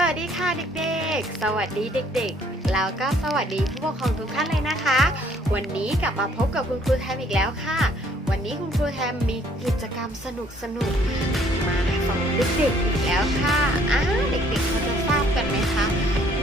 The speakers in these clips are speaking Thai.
สวัสดีค่ะเด็กๆ สวัสดีเด็กๆ แล้วก็สวัสดีผู้ปกครองทุกท่านเลยนะคะ วันนี้กลับมาพบกับคุณครูแทมอีกแล้วค่ะ วันนี้คุณครูแทมมีกิจกรรมสนุกๆมาสอนเด็กๆอีกแล้วค่ะอ้าเด็กๆเขาจะทราบกันไหมคะ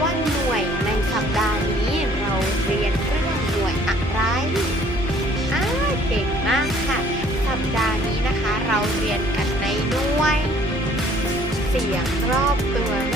ว่าหน่วยในสัปดาห์นี้เราเรียนเรื่องหน่วยอะไรอ้าเก่งมากค่ะ สัปดาห์นี้นะคะ เราเรียนกันในหน่วย เสียงรอบตัว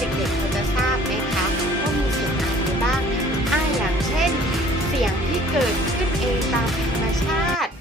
เด็กๆเขาจะทราบไหมคะว่ามีเสียงอะไรบ้างอ่าอย่างเช่น เสียงที่เกิดขึ้นเองตามธรรมชาติ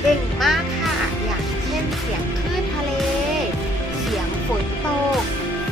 เก่งมากค่ะ อย่างเช่นเสียงคลื่นทะเล เสียงฝนตก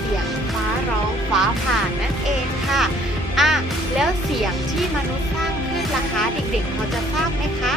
เสียงฟ้าร้องฟ้าผ่านนั่นเองค่ะอะแล้วเสียงที่มนุษย์สร้างขึ้นล่ะคะ เด็กๆพอจะทราบไหมคะ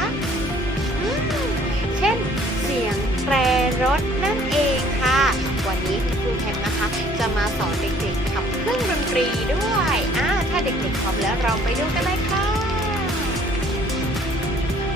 สอนเด็กๆขับเครื่องดนตรีด้วยอ่าถ้าเด็กๆพร้อมแล้วเราไปดูกันเลยค่ะ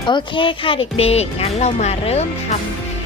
โอเคค่ะเด็กๆ งั้นเรามาเริ่มท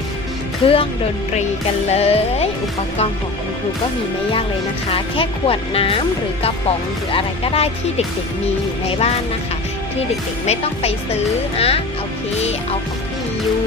ำเครื่องดนตรีกันเลย อุปกรณ์ของคุณครูก็มีไม่ยากเลยนะคะ แค่ขวดน้ำหรือกระป๋องหรืออะไรก็ได้ที่เด็กๆมีอยู่ในบ้านนะคะ ที่เด็กๆไม่ต้องไปซื้อนะโอเค เอาของที่มีอยู่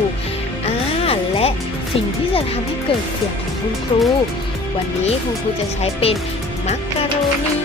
อ่าและสิ่งที่จะทำให้เกิดเสียงของคุณครู วันนี้คุณครูจะใช้เป็นมักกะโรนี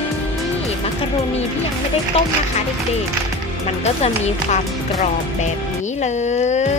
มักกะโรนีที่ยังไม่ได้ต้มนะคะเด็กๆ มันก็จะมีความกรอบแบบนี้เล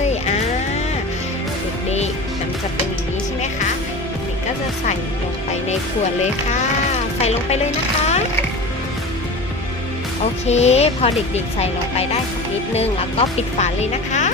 ยอ่าเด็กๆมันจะเป็นอย่างนี้ใช่ไหมคะเด็กๆก็จะใส่ลงไปในขวดเลยค่ะ ใส่ลงไปเลยนะคะโอเค พอเด็กๆใส่ลงไปได้สักนิดนึง แล้วก็ปิดฝาเลยนะคะ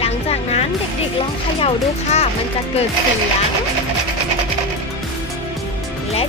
หลังจากนั้นเด็กๆลองเขย่าดูค่ะ มันจะเกิดเสียงและ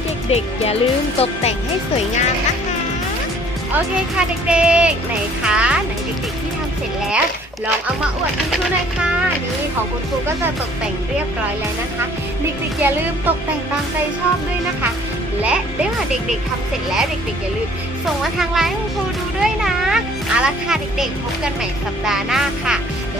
เด็กๆ อย่าลืมตกแต่งให้สวยงามนะคะ โอเคค่ะเด็กๆ ไหนคะไหนเด็กๆที่ทำเสร็จแล้ว ลองเอามาอวดคุณครูหน่อยค่ะนี่ของคุณครูก็จะตกแต่งเรียบร้อยแล้วนะคะ เด็กๆอย่าลืมตกแต่งตามใจชอบด้วยนะคะ และเดี๋ยวเด็กๆทำเสร็จแล้วเด็กๆอย่าลืมส่งมาทางไลน์คุณครูดูด้วยนะเอาละค่ะเด็กๆพบกันใหม่สัปดาห์หน้าค่ะ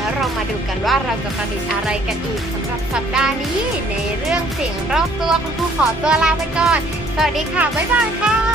แล้วเรามาดูกันว่าเราจะประดิษฐ์อะไรกันอีกสำหรับสัปดาห์นี้ ในเรื่องเสียงรอบตัวคุณครูขอตัวลาไปก่อน สวัสดีค่ะ บ๊ายบายค่ะ